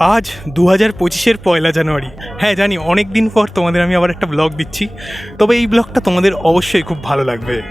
আজ দু হাজার পঁচিশের পয়লা জানুয়ারি। হ্যাঁ জানি অনেক দিন পর তোমাদের আমি আবার একটা ব্লগ দিচ্ছি। তবে এই ব্লগটা তোমাদের অবশ্যই খুব ভালো লাগবে।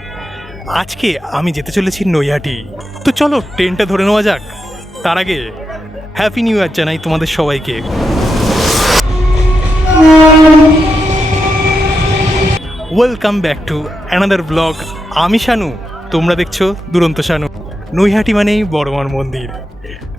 আজকে আমি যেতে চলেছি নৈহাটি। তো চলো, ট্রেনটা ধরে নেওয়া যাক। তার আগে হ্যাপি নিউ ইয়ার জানাই তোমাদের সবাইকে। Welcome back to another blog আমি শানু, তোমরা দেখছ দুরন্ত শানু। নৈহাটি মানেই বড়মার মন্দির।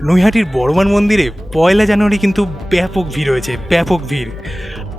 নৈহাটির বড়মার মন্দিরে পয়লা জানুয়ারি কিন্তু ব্যাপক ভিড় হয়েছে, ব্যাপক ভিড়।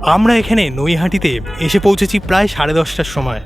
আমরা এখানে নৈহাটিতে এসে পৌঁছেছি প্রায় সাড়ে দশটার সময়।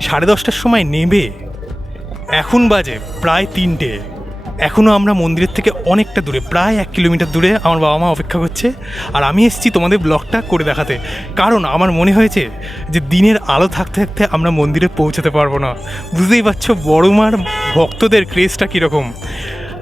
সাড়ে দশটার সময় নেমে এখন বাজে প্রায় তিনটে। এখনও আমরা মন্দিরের থেকে অনেকটা দূরে, প্রায় এক কিলোমিটার দূরে আমার বাবা মা অপেক্ষা করছে। আর আমি এসেছি তোমাদের ব্লগটা করে দেখাতে। কারণ আমার মনে হয়েছে যে দিনের আলো থাকতে থাকতে আমরা মন্দিরে পৌঁছাতে পারব না। বুঝতেই পারছ বড় মার ভক্তদের ক্রেজটা কীরকম।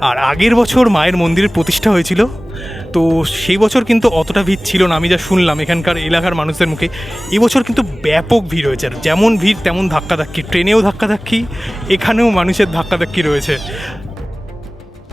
আর আগের বছর মায়ের মন্দিরের প্রতিষ্ঠা হয়েছিল। তো সেই বছর কিন্তু অতটা ভিড় ছিল না, আমি যা শুনলাম এখানকার এলাকার মানুষদের মুখে। এবছর কিন্তু ব্যাপক ভিড় হয়েছে। আর যেমন ভিড় তেমন ধাক্কাধাক্কি, ট্রেনেও ধাক্কাধাক্কি, এখানেও মানুষের ধাক্কাধাক্কি রয়েছে।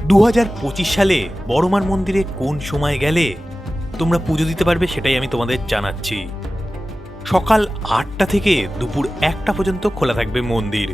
দু হাজার পঁচিশ সালে বড়মার মন্দিরে কোন সময় গেলে তোমরা পুজো দিতে পারবে সেটাই আমি তোমাদের জানাচ্ছি। সকাল আটটা থেকে দুপুর একটা পর্যন্ত খোলা থাকবে মন্দির।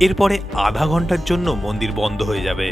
এরপরে আধা ঘণ্টার জন্য মন্দির বন্ধ হয়ে যাবে।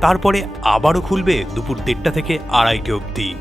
তারপরে আবারও খুলবে দুপুর দেড়টা থেকে আড়াইটে অবধি।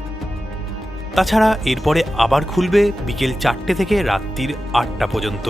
তাছাড়া এরপরে আবার খুলবে বিকেল চারটে থেকে রাত্রির আটটা পর্যন্ত।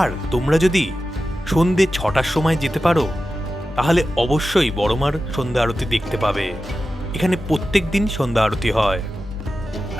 আর তোমরা যদি সন্ধে ছটার সময় যেতে পারো তাহলে অবশ্যই বড়মার সন্ধ্যা আরতি দেখতে পাবে। এখানে প্রত্যেক দিন সন্ধ্যা আরতি হয়।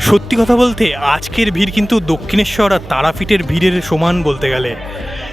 সত্যি কথা বলতে, আজকের ভিড় কিন্তু দক্ষিণেশ্বর আর তারাপীঠের ভিড়ের সমান বলতে গেলে।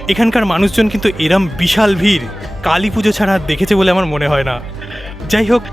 এখানকার মানুষজন কিন্তু এরম বিশাল ভিড়, কালী পুজো ছাড়া দেখেছে বলে আমার মনে হয় না। যাই হোক,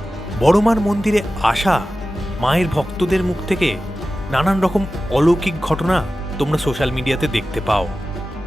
বড়মার মন্দিরে আসা, মায়ের ভক্তদের মুখ থেকে নানান রকম অলৌকিক ঘটনা তোমরা সোশ্যাল মিডিয়াতে দেখতে পাও।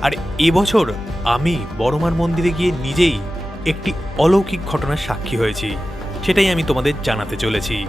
আর এবছর আমি বড়মার মন্দিরে গিয়ে নিজেই একটি অলৌকিক ঘটনার সাক্ষী হয়েছি। সেটাই আমি তোমাদের জানাতে চলেছি।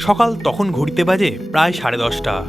সকাল তখন ঘড়িতে বাজে প্রায় সাড়ে দশটা।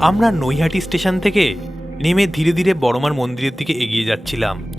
আমরা নৈহাটি স্টেশন থেকে নেমে ধীরে ধীরে বড়মার মন্দিরের দিকে এগিয়ে যাচ্ছিলাম।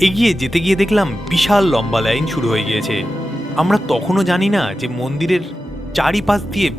এগিয়ে যেতে গিয়ে দেখলাম বিশাল লম্বা লাইন শুরু হয়ে গিয়েছে। আমরা তখনও জানি না যে মন্দিরের চারিপাশ দিয়ে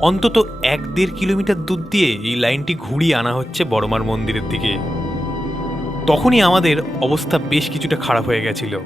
অন্তত এক দেড় কিলোমিটার দূর দিয়ে এই লাইনটি ঘুরিয়ে আনা হচ্ছে বড়মার মন্দিরের দিকে। তখনই আমাদের অবস্থা বেশ কিছুটা খারাপ হয়ে গেছিল।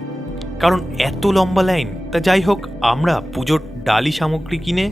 কারণ এত লম্বা লাইন, তা যাই হোক, আমরা পুজোর ডালি সামগ্রী কিনে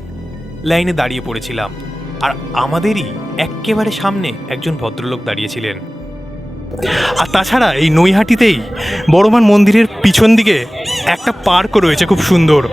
লাইনে দাঁড়িয়ে পড়েছিলাম। আর আমাদেরই এক্কেবারে সামনে একজন ভদ্রলোক দাঁড়িয়েছিলেন। আর তাছাড়া এই নৈহাটিতেই বড়মান মন্দিরের পিছন দিকে একটা পার্কও রয়েছে খুব সুন্দর।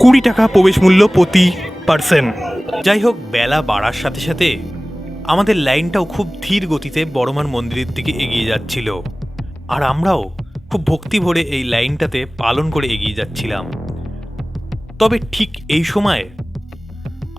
কুড়ি টাকা প্রবেশ মূল্য প্রতি পার্সেন্ট যাই হোক বেলা বাড়ার সাথে সাথে আমাদের লাইনটাও খুব ধীর গতিতে বড়মান মন্দিরের দিকে এগিয়ে যাচ্ছিল। আর আমরাও খুব ভক্তি ভরে এই লাইনটাতে পালন করে এগিয়ে যাচ্ছিলাম। তবে ঠিক এই সময়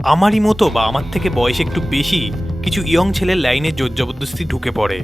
আমারই মতো বা আমার থেকে বয়স একটু বেশি কিছু ইয়ং ছেলের লাইনে জোর জবরদস্তি ঢুকে পড়ে।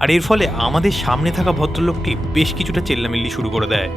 আর এর ফলে আমাদের সামনে থাকা ভদ্রলোকটি বেশ কিছুটা চেল্লামিল্লি শুরু করে দেয়।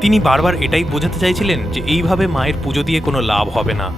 তিনি বারবার এটাই বোঝাতে চাইছিলেন যে এইভাবে মায়ের পুজো দিয়ে কোনো লাভ হবে না।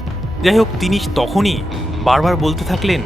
যাই হোক তিনি তখনই বারবার বলতে থাকলেন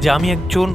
যে আমি একজন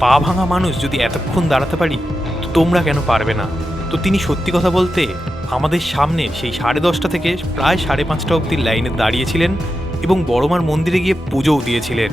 পা ভাঙা মানুষ, যদি এতক্ষণ দাঁড়াতে পারি, তো তোমরা কেন পারবে না? তো তিনি সত্যি কথা বলতে আমাদের সামনে সেই সাড়ে দশটা থেকে প্রায় সাড়ে পাঁচটা অবধি লাইনে দাঁড়িয়েছিলেন এবং বড়মার মন্দিরে গিয়ে পুজোও দিয়েছিলেন,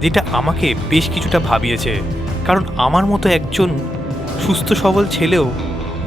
যেটা আমাকে বেশ কিছুটা ভাবিয়েছে। কারণ আমার মতো একজন সুস্থ সবল ছেলেও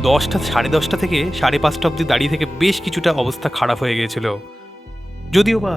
দশটা, সাড়ে দশটা থেকে সাড়ে পাঁচটা অবধি দাঁড়িয়ে থেকে বেশ কিছুটা অবস্থা খারাপ হয়ে গিয়েছিল। যদিও বা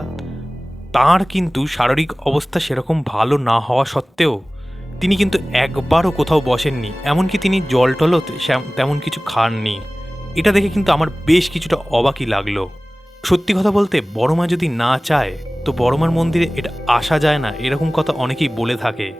তাঁর কিন্তু শারীরিক অবস্থা সেরকম ভালো না হওয়া সত্ত্বেও তিনি কিন্তু একবারও কোথাও বসেননি। এমনকি তিনি জল টলও তেমন কিছু খাননি। এটা দেখে কিন্তু আমার বেশ কিছুটা অবাকই লাগল। সত্যি কথা বলতে বড়মা যদি না চায়, তো বড়মার মন্দিরে এটা আসা যায় না, এরকম কথা অনেকেই বলে থাকে।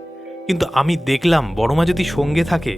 কিন্তু আমি দেখলাম বড়মা যদি সঙ্গে থাকে,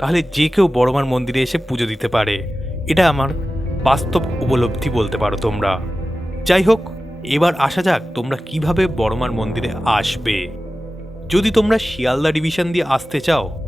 তাহলে যে কেউ বড়মার মন্দিরে এসে পুজো দিতে পারে। এটা আমার বাস্তব উপলব্ধি বলতে পারো তোমরা। যাই হোক এবার আসা যাক তোমরা কীভাবে বড়মার মন্দিরে আসবে। যদি তোমরা শিয়ালদা ডিভিশন দিয়ে আসতে চাও,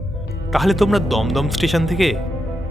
তাহলে তোমরা দমদম স্টেশন থেকে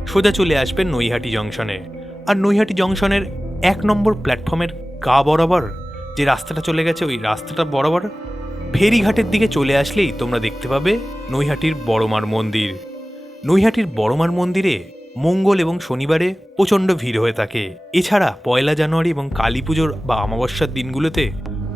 সোজা চলে আসবে নৈহাটি জংশনে। আর নৈহাটি জংশনের এক নম্বর প্ল্যাটফর্মের গা বরাবর যে রাস্তাটা চলে গেছে, ওই রাস্তাটা বরাবর ফেরিঘাটের দিকে চলে আসলেই তোমরা দেখতে পাবে নৈহাটির বড়মার মন্দির। নৈহাটির বড়মার মন্দিরে মঙ্গল এবং শনিবারে প্রচণ্ড ভিড় হয়ে থাকে। এছাড়া পয়লা জানুয়ারি এবং কালী পুজোর বা অমাবস্যার দিনগুলোতে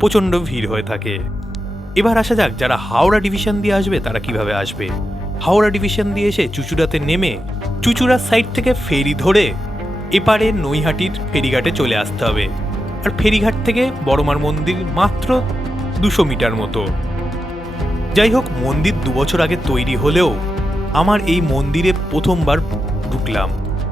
প্রচণ্ড ভিড় হয়ে থাকে। এবার আসা যাক, যারা হাওড়া ডিভিশন দিয়ে আসবে, তারা কীভাবে আসবে? হাওড়া ডিভিশন দিয়ে এসে চুচুড়াতে নেমে চুচুড়ার সাইড থেকে ফেরি ধরে এপারে নৈহাটির ফেরিঘাটে চলে আসতে হবে। আর ফেরিঘাট থেকে বড়মার মন্দির মাত্র দুশো মিটার মতো। যাই হোক, মন্দির দু বছর আগে তৈরি হলেও আমার এই মন্দিরে প্রথমবার ঢুকলাম।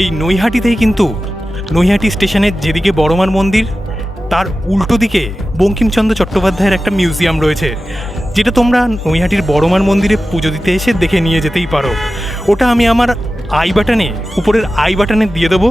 এই নৈহাটিতেই কিন্তু নৈহাটি স্টেশনের যেদিকে বড়মার মন্দির, তার উল্টো দিকে বঙ্কিমচন্দ্র চট্টোপাধ্যায়ের একটা মিউজিয়াম রয়েছে, যেটা তোমরা নৈহাটির বড়মার মন্দিরে পুজো দিতে এসে দেখে নিয়ে যেতেই পারো। ওটা আমি আমার আই বাটনে, উপরের আই বাটনে দিয়ে দেবো।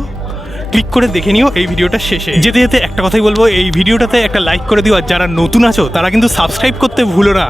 ক্লিক করে দেখে নিও এই ভিডিওটা শেষে। যেতে যেতে একটা কথাই বলব, এই ভিডিওটাতে একটা লাইক করে দিও, আর যারা নতুন আছো, তারা কিন্তু সাবস্ক্রাইব করতে ভুলো না।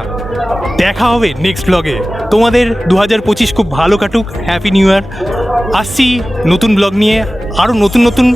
দেখা হবে নেক্সট ব্লগে তোমাদের দু হাজার পঁচিশ খুব ভালো কাটুক হ্যাপি নিউ ইয়ার আসছি নতুন ব্লগ নিয়ে আরও নতুন নতুন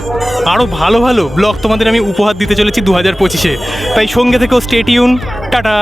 আরও ভালো ভালো ব্লগ তোমাদের আমি উপহার দিতে চলেছি দু হাজার পঁচিশে। তাই সঙ্গে থেকেও স্টেটিউন টাটা।